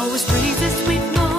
Always brings a sweet moment.